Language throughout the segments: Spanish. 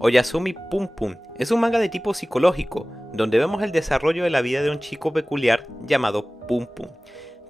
Oyasumi Pum Pum es un manga de tipo psicológico, donde vemos el desarrollo de la vida de un chico peculiar llamado Pum Pum,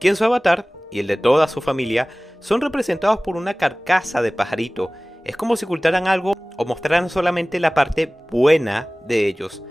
quien su avatar y el de toda su familia son representados por una carcasa de pajarito. Es como si ocultaran algo o mostraran solamente la parte buena de ellos.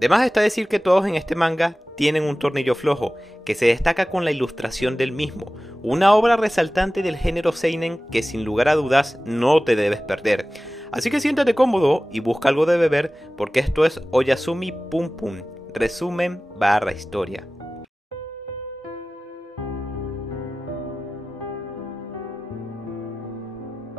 Además está decir que todos en este manga tienen un tornillo flojo, que se destaca con la ilustración del mismo, una obra resaltante del género seinen que sin lugar a dudas no te debes perder. Así que siéntate cómodo y busca algo de beber porque esto es Oyasumi Pum Pum, resumen barra historia.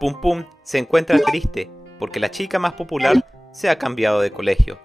Pum Pum se encuentra triste porque la chica más popular se ha cambiado de colegio.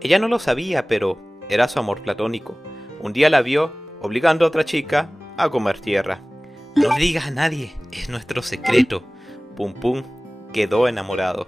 Ella no lo sabía, pero era su amor platónico. Un día la vio obligando a otra chica a comer tierra. No digas a nadie, es nuestro secreto. Pum Pum quedó enamorado.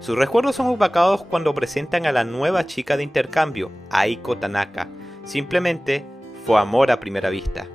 Sus recuerdos son opacados cuando presentan a la nueva chica de intercambio, Aiko Tanaka. Simplemente fue amor a primera vista.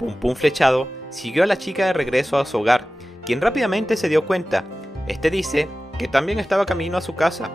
Pum Pum flechado siguió a la chica de regreso a su hogar quien rápidamente se dio cuenta. Este dice que también estaba camino a su casa.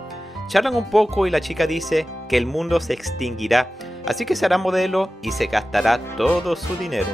Charlan un poco y la chica dice que el mundo se extinguirá, así que será modelo y se gastará todo su dinero.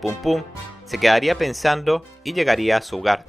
Pum Pum se quedaría pensando y llegaría a su hogar.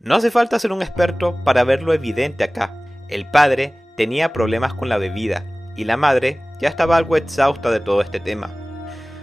No hace falta ser un experto para ver lo evidente acá. El padre tenía problemas con la bebida y la madre ya estaba algo exhausta de todo este tema.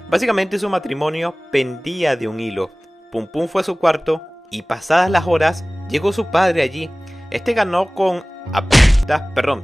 Básicamente su matrimonio pendía de un hilo. Pum Pum fue a su cuarto y pasadas las horas llegó su padre allí. Este ganó con perdón,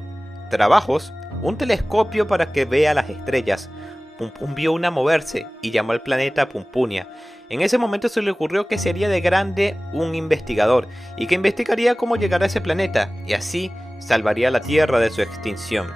trabajos un telescopio para que vea las estrellas. Pum Pum vio una moverse y llamó al planeta Pumpunia. En ese momento se le ocurrió que sería de grande un investigador y que investigaría cómo llegar a ese planeta y así salvaría a la Tierra de su extinción.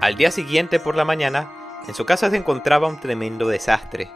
Al día siguiente por la mañana, en su casa se encontraba un tremendo desastre.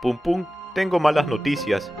Pum Pum, tengo malas noticias,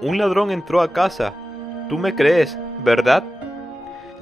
Un ladrón entró a casa. Tú me crees, ¿verdad?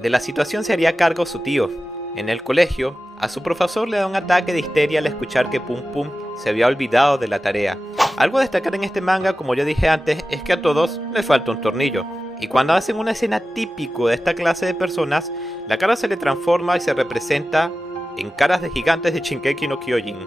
De la situación se haría cargo su tío. En el colegio, a su profesor le da un ataque de histeria al escuchar que Pum Pum se había olvidado de la tarea. Algo a destacar en este manga, como ya dije antes, es que a todos les falta un tornillo. Y cuando hacen una escena típico de esta clase de personas, la cara se le transforma y se representa en caras de gigantes de Shinkeki no Kyojin.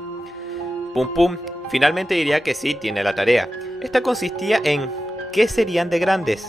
Pum Pum finalmente diría que sí tiene la tarea. Esta consistía en qué serían de grandes.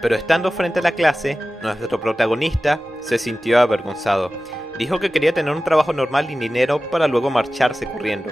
Pero estando frente a la clase, nuestro protagonista se sintió avergonzado. Dijo que quería tener un trabajo normal y dinero para luego marcharse corriendo.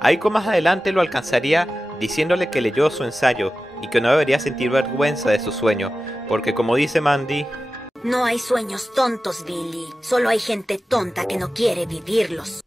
Aiko más adelante lo alcanzaría diciéndole que leyó su ensayo y que no debería sentir vergüenza de su sueño, porque como dice Mandy, no hay sueños tontos, Billy. Solo hay gente tonta que no quiere vivirlos.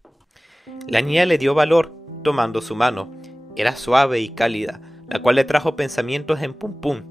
La niña le dio valor tomando su mano. Era suave y cálida, la cual le trajo pensamientos en Pum Pum.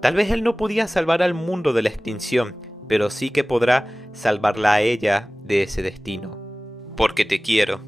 Tal vez él no podía salvar al mundo de la extinción, pero sí que podrá salvarla a ella de ese destino. Porque te quiero.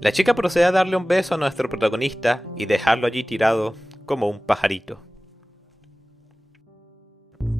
La chica procede a darle un beso a nuestro protagonista y dejarlo allí tirado como un pajarito.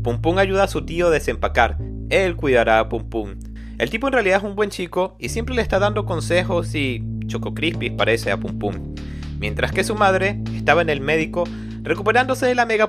Pum Pum ayuda a su tío a desempacar. Él cuidará a Pum Pum. El tipo en realidad es un buen chico y siempre le está dando consejos y Choco Crispy parece a Pum Pum. Mientras que su madre estaba en el médico recuperándose de la mega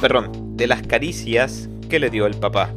perdón, de las caricias que le dio el papá.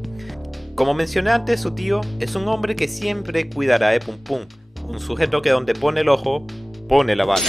Como mencioné antes, su tío es un hombre que siempre cuidará de Pum Pum, un sujeto que donde pone el ojo, pone la bala.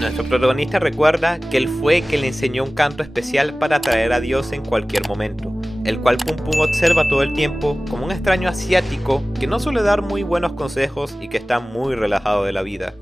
Nuestro protagonista recuerda que él fue quien le enseñó un canto especial para atraer a Dios en cualquier momento, el cual Pum Pum observa todo el tiempo como un extraño asiático que no suele dar muy buenos consejos y que está muy relajado de la vida.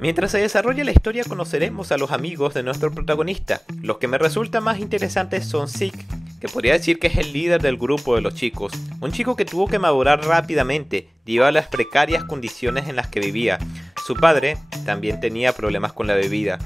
Mientras se desarrolla la historia conoceremos a los amigos de nuestro protagonista. Los que me resultan más interesantes son Zeke, que podría decir que es el líder del grupo de los chicos. Un chico que tuvo que madurar rápidamente debido a las precarias condiciones en las que vivía. Su padre también tenía problemas con la bebida.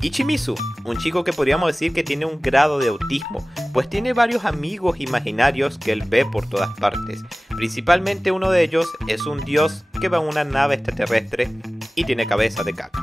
Ichimizu, un chico que podríamos decir que tiene un grado de autismo, pues tiene varios amigos imaginarios que él ve por todas partes. Principalmente uno de ellos es un dios que va en una nave extraterrestre y tiene cabeza de caca.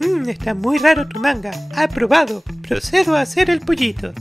Mmm, está muy raro tu manga. Aprobado. Procedo a hacer el pollito.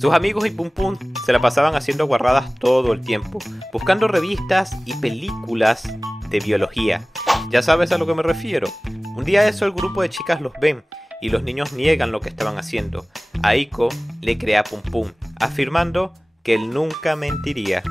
Sus amigos y Pum Pum se la pasaban haciendo guarradas todo el tiempo, buscando revistas y películas de biología. Ya sabes a lo que me refiero. Un día eso el grupo de chicas los ven y los niños niegan lo que estaban haciendo. Aiko le crea Pum Pum, afirmando que él nunca mentiría.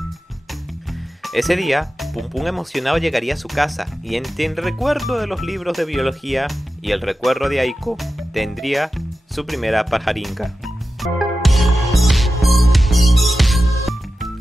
Ese día, Pum Pum emocionado llegaría a su casa y entre el recuerdo de los libros de biología y el recuerdo de Aiko tendría su primera pajaringa.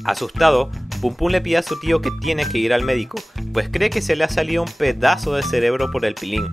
Asustado, Pum Pum le pide a su tío que tiene que ir al médico, pues cree que se le ha salido un pedazo de cerebro por el pilín.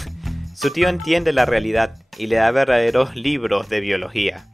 su tío entiende la realidad y le da verdaderos libros de biología.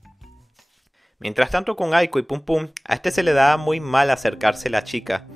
Mientras tanto con Aiko y Pum Pum, a este se le da muy mal acercarse la chica.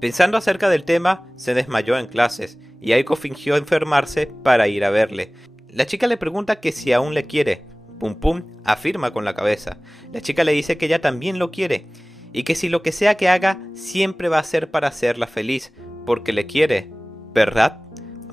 Pensando acerca del tema, se desmayó en clases, y Aiko fingió enfermarse para ir a verle. La chica le pregunta que si aún le quiere. Pum Pum afirma con la cabeza. La chica le dice que ella también lo quiere, y que si lo que sea que haga siempre va a ser para hacerla feliz, porque le quiere, ¿verdad?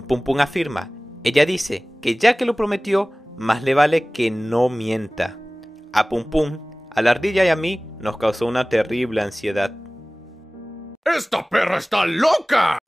Pum Pum afirma. Ella dice que ya que lo prometió, más le vale que no mienta. A Pum Pum, a la ardilla y a mí nos causó una terrible ansiedad. ¡Esta perra está loca!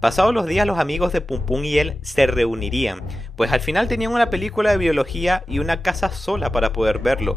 Pasados los días los amigos de Pum Pum y él se reunirían, pues al final tenían una película de biología y una casa sola para poder verlo.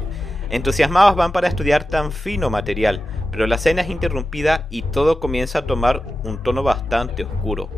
Entusiasmados van para estudiar tan fino material, pero la cena es interrumpida y todo comienza a tomar un tono bastante oscuro.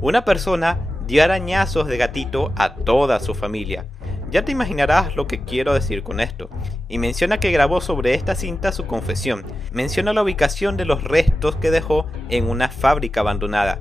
Una persona dio arañazos de gatito a toda su familia. Ya te imaginarás lo que quiero decir con esto. Y menciona que grabó sobre esta cinta su confesión. Menciona la ubicación de los restos que dejó en una fábrica abandonada.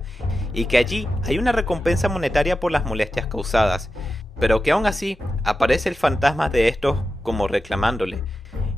Y que allí hay una recompensa monetaria por las molestias causadas pero que aún así aparece el fantasma de estos como reclamándole.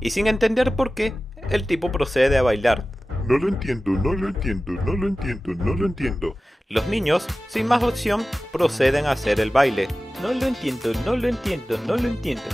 Y sin entender por qué, el tipo procede a bailar. No lo entiendo, no lo entiendo, no lo entiendo, no lo entiendo. Los niños, sin más opción, proceden a hacer el baile. No lo entiendo, no lo entiendo, no lo entiendo.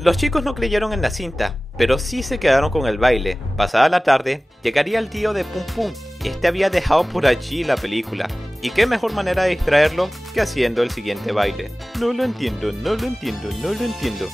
Los chicos no creyeron en la cinta, pero sí se quedaron con el baile. Pasada la tarde, llegaría el tío de Pum Pum, y este había dejado por allí la película. Y qué mejor manera de distraerlo que haciendo el siguiente baile. No lo entiendo, no lo entiendo, no lo entiendo.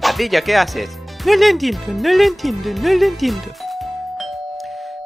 Ardilla, ¿qué haces? No lo entiendo, no lo entiendo, no lo entiendo.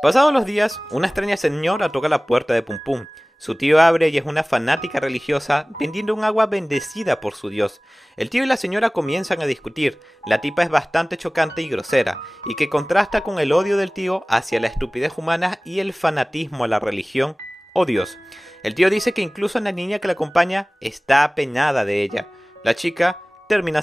Pasados los días, una extraña señora toca la puerta de Pum Pum. Su tío abre y es una fanática religiosa vendiendo un agua bendecida por su dios. El tío y la señora comienzan a discutir. La tipa es bastante chocante y grosera, y que contrasta con el odio del tío hacia la estupidez humana y el fanatismo a la religión o dios. El tío dice que incluso la niña que la acompaña está apenada de ella. La chica termina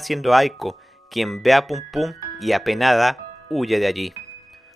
siendo Aiko, quien ve a Pum Pum y apenada huye de allí.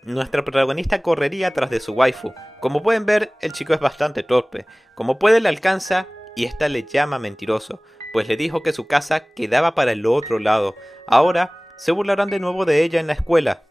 Nuestra protagonista correría tras de su waifu. Como pueden ver, el chico es bastante torpe. Como puede le alcanza y esta le llama mentiroso, pues le dijo que su casa quedaba para el otro lado. Ahora se burlarán de nuevo de ella en la escuela.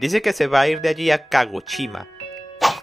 Dice que se va a ir de allí a Kagoshima,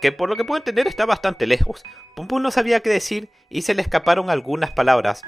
que por lo que puedo entender está bastante lejos. Pum Pum no sabía qué decir y se le escaparon algunas palabras.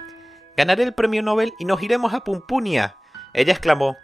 Ganaré el premio Nobel y nos iremos a Pumpunia. Ella exclamó,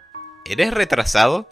¿Eres retrasado?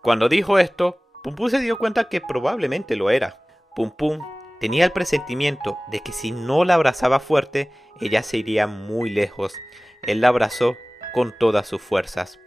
Cuando dijo esto, Pum Pum se dio cuenta que probablemente lo era. Pum Pum tenía el presentimiento de que si no la abrazaba fuerte, ella se iría muy lejos. Él la abrazó con todas sus fuerzas.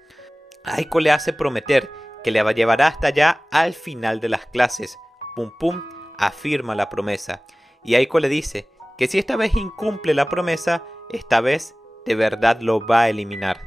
Aiko le hace prometer que le llevará hasta allá al final de las clases. Pum Pum afirma la promesa. Y Aiko le dice que si esta vez incumple la promesa, esta vez de verdad lo va a eliminar.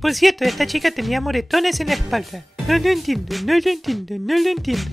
Por cierto, esta chica tenía moretones en la espalda. No lo entiendo, no lo entiendo, no lo entiendo.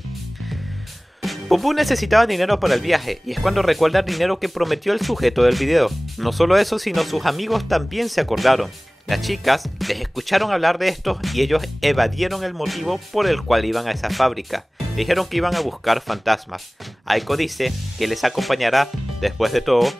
Pum necesitaba dinero para el viaje y es cuando recuerda el dinero que prometió el sujeto del video. No solo eso, sino sus amigos también se acordaron. Las chicas les escucharon hablar de esto y ellos evadieron el motivo por el cual iban a esa fábrica. Dijeron que iban a buscar fantasmas. Aiko dice que les acompañará. Después de todo,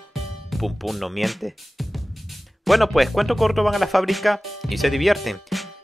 Pum Pum no miente. Bueno pues, cuento corto van a la fábrica y se divierten.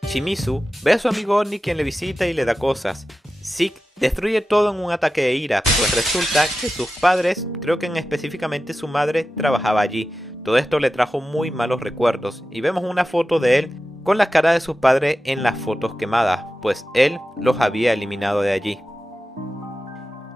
Shimizu ve a su amigo Oni quien le visita y le da cosas. Zeke destruye todo en un ataque de ira, pues resulta que sus padres, creo que en específicamente su madre, trabajaba allí. Todo esto le trajo muy malos recuerdos y vemos una foto de él con la cara de su padre en las fotos quemadas, pues él los había eliminado de allí.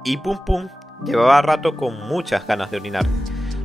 Y Pum Pum llevaba rato con muchas ganas de orinar.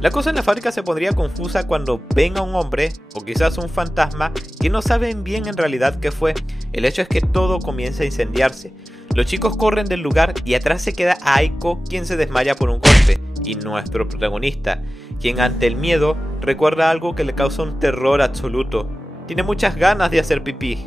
La cosa en la fábrica se pondría confusa cuando ven a un hombre, o quizás un fantasma, que no saben bien en realidad qué fue. El hecho es que todo comienza a incendiarse. Los chicos corren del lugar y atrás se queda Aiko, quien se desmaya por un golpe, y nuestro protagonista, quien ante el miedo recuerda algo que le causa un terror absoluto. Tiene muchas ganas de hacer pipí.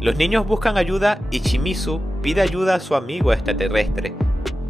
Los niños buscan ayuda y Chimizu pide ayuda a su amigo extraterrestre,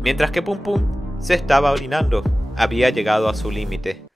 mientras que Pum Pum se estaba orinando había llegado a su límite.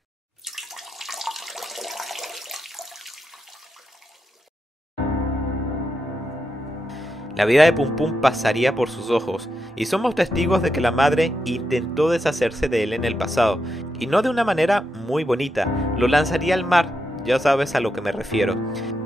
La vida de Pum Pum pasaría por sus ojos, y somos testigos de que la madre intentó deshacerse de él en el pasado, y no de una manera muy bonita, lo lanzaría al mar, ya sabes a lo que me refiero.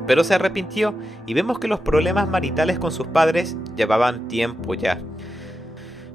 Pero se arrepintió y vemos que los problemas maritales con sus padres llevaban tiempo ya.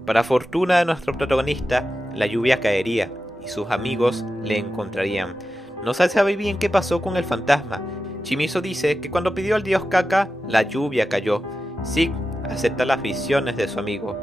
Para fortuna de nuestro protagonista, la lluvia caería y sus amigos le encontrarían. No se sabe bien qué pasó con el fantasma. Chimizo dice que cuando pidió al dios Kaka, la lluvia cayó. Sig acepta las visiones de su amigo.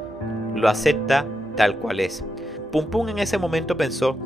Lo acepta tal cual es. Pum Pum en ese momento pensó,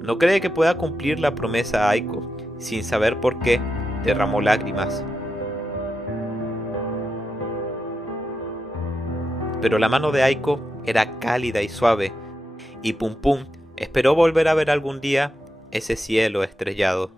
no cree que pueda cumplir la promesa a Aiko. Sin saber por qué, derramó lágrimas. Pero la mano de Aiko era cálida y suave, y Pum Pum esperó volver a ver algún día ese cielo estrellado.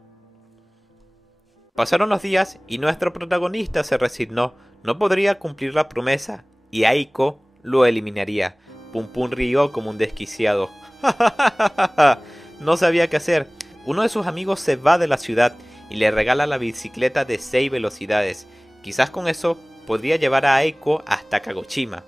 Pasaron los días y nuestro protagonista se resignó, no podría cumplir la promesa y Aiko lo eliminaría. Pum Pum rió como un desquiciado. no sabía qué hacer. Uno de sus amigos se va de la ciudad y le regala la bicicleta de 6 velocidades. Quizás con eso podría llevar a Aiko hasta Kagoshima.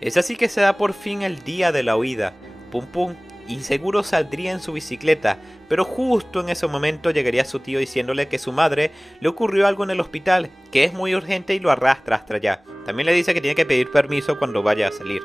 Es así que se da por fin el día de la huida. Pum Pum inseguro saldría en su bicicleta, pero justo en ese momento llegaría su tío diciéndole que su madre le ocurrió algo en el hospital, que es muy urgente y lo arrastra hasta allá. También le dice que tiene que pedir permiso cuando vaya a salir.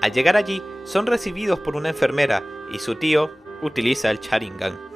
Al llegar allí, son recibidos por una enfermera y su tío utiliza el Sharingan.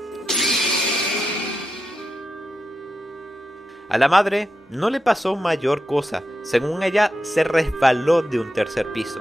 A la madre no le pasó mayor cosa, según ella se resbaló de un tercer piso.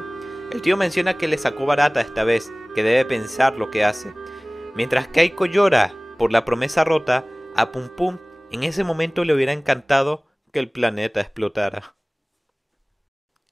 El tío menciona que le sacó barata esta vez, que debe pensar lo que hace. Mientras Keiko llora por la promesa rota, a Pum Pum en ese momento le hubiera encantado que el planeta explotara.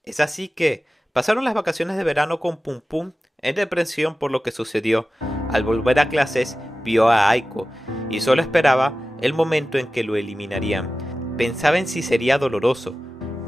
Es así que pasaron las vacaciones de verano con Pum Pum en depresión por lo que sucedió. Al volver a clases vio a Aiko y solo esperaba el momento en que lo eliminarían. Pensaba en si sería doloroso.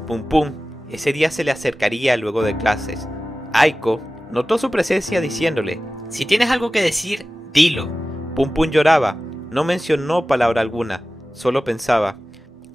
Pum Pum, ese día se le acercaría luego de clases. Aiko notó su presencia diciéndole, si tienes algo que decir, dilo. Pum Pum lloraba, no mencionó palabra alguna, solo pensaba,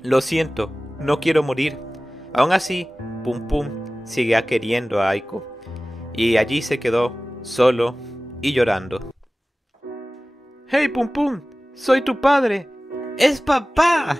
lo siento, no quiero morir. Aún así, Pum Pum seguía queriendo a Aiko. Y allí se quedó, solo y llorando. ¡Hey, Pum Pum! ¡Soy tu padre! ¡Es papá!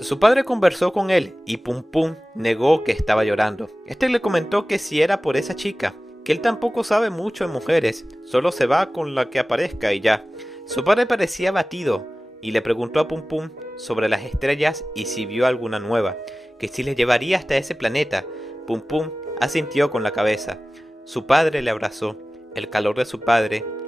Su padre conversó con él y Pum Pum negó que estaba llorando. Este le comentó que si era por esa chica, que él tampoco sabe mucho en mujeres, solo se va con la que aparezca y ya. Su padre parecía abatido y le preguntó a Pum Pum sobre las estrellas y si vio alguna nueva, que si le llevaría hasta ese planeta. Pum Pum asintió con la cabeza. Su padre le abrazó. El calor de su padre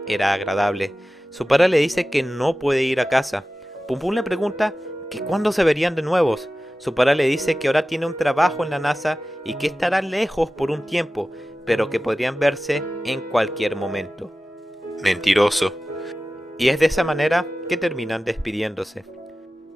era agradable. Su padre le dice que no puede ir a casa. Pum Pum le pregunta que cuándo se verían de nuevos. Su padre le dice que ahora tiene un trabajo en la NASA y que estará lejos por un tiempo, pero que podrían verse en cualquier momento. Mentiroso. Y es de esa manera que terminan despidiéndose.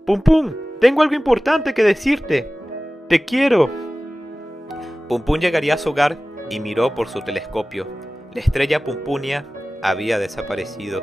Pum Pum, tengo algo importante que decirte. Te quiero. Pum Pum llegaría a su hogar y miró por su telescopio. La estrella Pumpunia había desaparecido.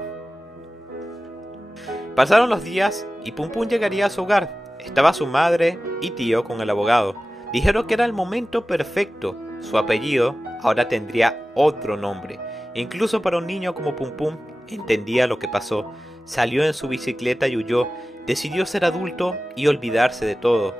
Pasaron los días y Pum Pum llegaría a su hogar. Estaba su madre y tío con el abogado. Dijeron que era el momento perfecto. Su apellido ahora tendría otro nombre. Incluso para un niño como Pum Pum entendía lo que pasó. Salió en su bicicleta y huyó. Decidió ser adulto y olvidarse de todo.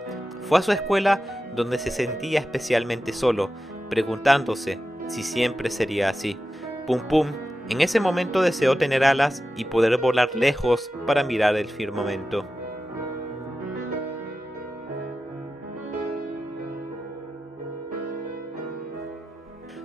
Fue a su escuela donde se sentía especialmente solo, preguntándose si siempre sería así. Pum Pum en ese momento deseó tener alas y poder volar lejos para mirar el firmamento.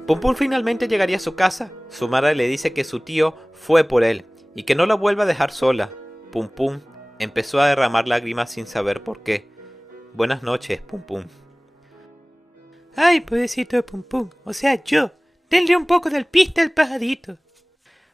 Pum Pum finalmente llegaría a su casa. Su madre le dice que su tío fue por él y que no la vuelva a dejar sola. Pum Pum empezó a derramar lágrimas sin saber por qué. Buenas noches, Pum Pum. Ay, pobrecito de Pum Pum. O sea, yo. Denle un poco del piste al pajarito.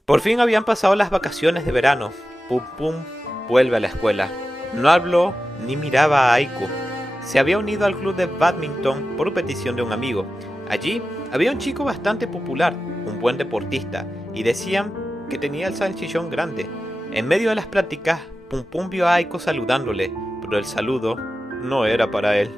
Por fin habían pasado las vacaciones de verano. Pum Pum vuelve a la escuela. No habló ni miraba a Aiko. Se había unido al club de badminton por petición de un amigo. Allí había un chico bastante popular, un buen deportista, y decían que tenía el salchichón grande. En medio de las prácticas, Pum Pum vio a Aiko saludándole, pero el saludo no era para él.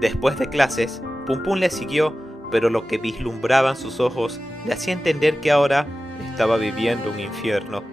Después de clases, Pum Pum le siguió, pero lo que vislumbraban sus ojos le hacía entender que ahora estaba viviendo un infierno.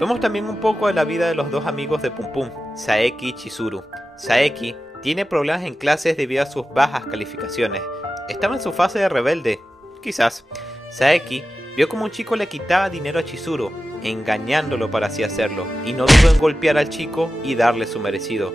Vemos también un poco de la vida de los dos amigos de Pum Pum, Saeki y Chizuru. Saeki tiene problemas en clases debido a sus bajas calificaciones. Estaba en su fase de rebelde, quizás. Saeki vio como un chico le quitaba dinero a Chizuru, engañándolo para así hacerlo, y no dudó en golpear al chico y darle su merecido.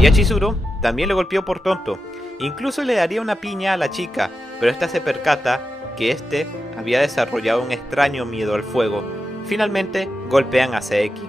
Y a Chizuru también le golpeó por tonto. Incluso le daría una piña a la chica, pero esta se percata que este había desarrollado un extraño miedo al fuego. Finalmente golpean a Saeki.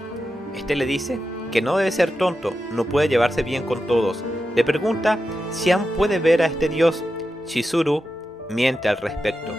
Este le dice que no debe ser tonto, no puede llevarse bien con todos. Le pregunta si aún puede ver a este dios. Chizuru miente al respecto.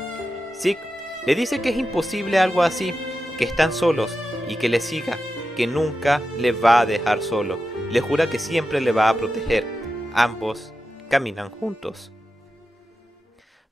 Zeke le dice que es imposible algo así, que están solos y que le siga, que nunca le va a dejar solo. Le jura que siempre le va a proteger. Ambos caminan juntos.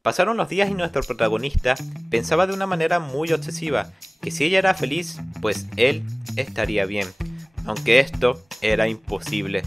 Pasaron los días y nuestro protagonista pensaba de una manera muy obsesiva que si ella era feliz, pues él estaría bien. Aunque esto era imposible.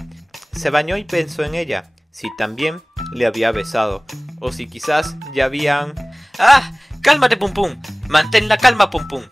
Se bañó y pensó en ella, si también le había besado, o si quizás ya habían... ¡Ah! ¡Cálmate, Pum Pum! ¡Mantén la calma, Pum Pum!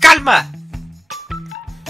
¡Calma!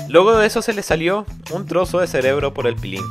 Luego de eso se le salió un trozo de cerebro por el pilín.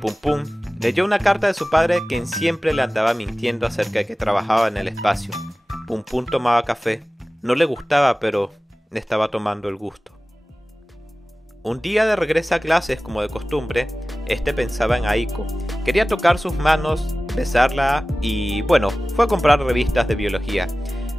Pum Pum leyó una carta de su padre quien siempre le andaba mintiendo acerca de que trabajaba en el espacio. Pum Pum tomaba café. No le gustaba, pero le estaba tomando el gusto. Un día de regreso a clases como de costumbre, este pensaba en Aiko. Quería tocar sus manos, besarla y bueno, fue a comprar revistas de biología.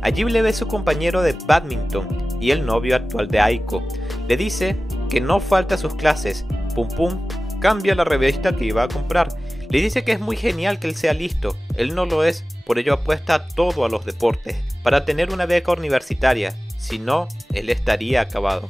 Allí le ve su compañero de badminton y el novio actual de Aiko. Le dice que no falta a sus clases. Pum Pum cambia la revista que iba a comprar. Le dice que es muy genial que él sea listo. Él no lo es, por ello apuesta todo a los deportes, para tener una beca universitaria. Si no, él estaría acabado.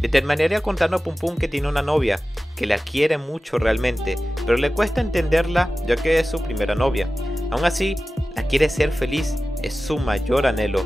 Le terminaría contando a Pum Pum que tiene una novia, que la quiere mucho realmente, pero le cuesta entenderla ya que es su primera novia. Aún así, la quiere ser feliz, es su mayor anhelo.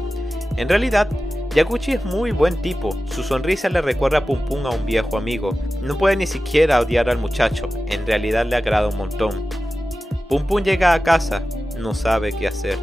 En realidad, Yaguchi es muy buen tipo, su sonrisa le recuerda a Pum Pum a un viejo amigo. No puede ni siquiera odiar al muchacho, en realidad le agrada un montón. Pum Pum llega a casa, no sabe qué hacer.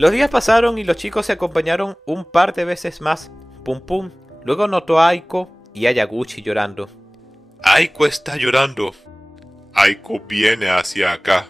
Los días pasaron y los chicos se acompañaron un par de veces más. Pum Pum luego notó a Aiko y a Yaguchi llorando. Aiko está llorando. Aiko viene hacia acá.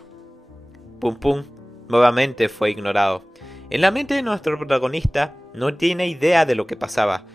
Pum Pum nuevamente fue ignorado. En la mente de nuestro protagonista no tiene idea de lo que pasaba.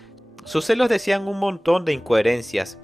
Sus celos decían un montón de incoherencias.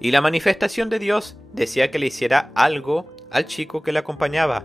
Y la manifestación de Dios decía que le hiciera algo al chico que le acompañaba.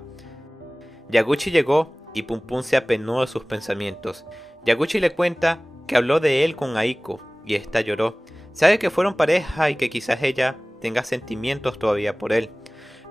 Yaguchi llegó y Pum Pum se apenó de sus pensamientos. Yaguchi le cuenta que habló de él con Aiko y ésta lloró. Sabe que fueron pareja y que quizás ella tenga sentimientos todavía por él.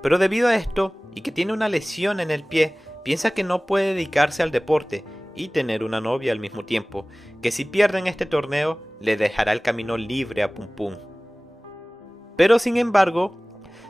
Pero debido a esto y que tiene una lesión en el pie, piensa que no puede dedicarse al deporte y tener una novia al mismo tiempo, que si pierden este torneo le dejará el camino libre a Pum Pum. Pero sin embargo,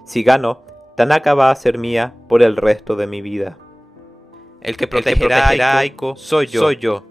si gano, Tanaka va a ser mía por el resto de mi vida. El que protegerá, a Aiko soy yo. Soy yo.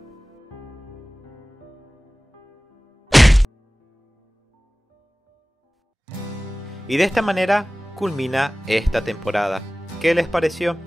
Y de esta manera culmina esta temporada. ¿Qué les pareció?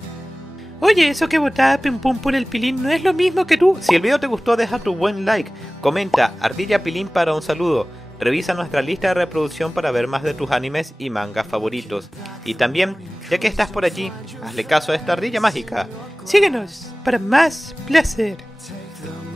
Oye, eso que votaba Pum Pum por el pilín no es lo mismo que tú. Si el video te gustó, deja tu buen like. Comenta Ardilla Pilín para un saludo. Revisa nuestra lista de reproducción para ver más de tus animes y mangas favoritos. Y también, ya que estás por allí, hazle caso a esta ardilla mágica. Síguenos para más placer. Take the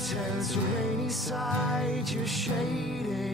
tense rainy side you're shading